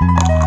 you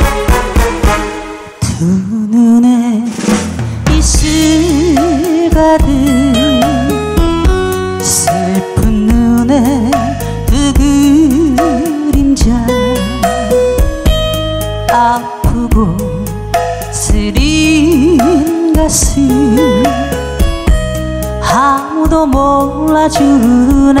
아무도 몰라주네.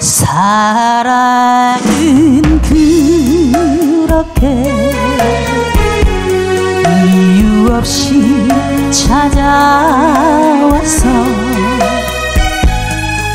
사랑은 그렇게 이유 없이 찾아와서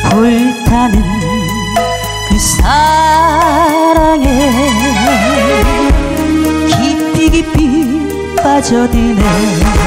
불타는 그 사랑에 깊이 깊이 빠져드네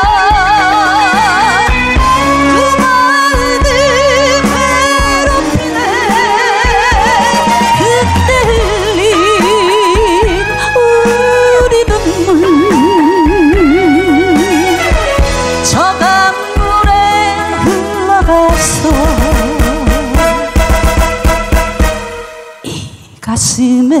가슴에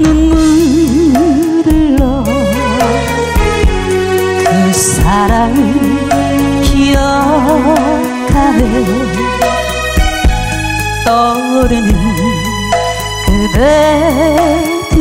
눈물을 넣어 그 사랑을 기억하네. 떠오르는 그대 너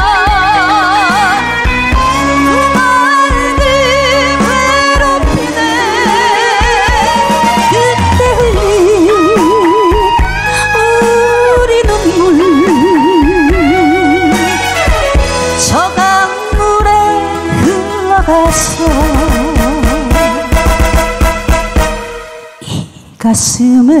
가슴에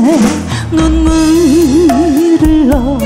눈물을 넣어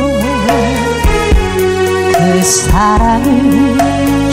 그 사랑을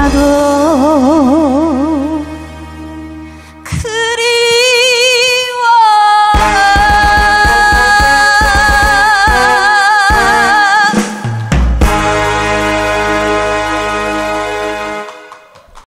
나도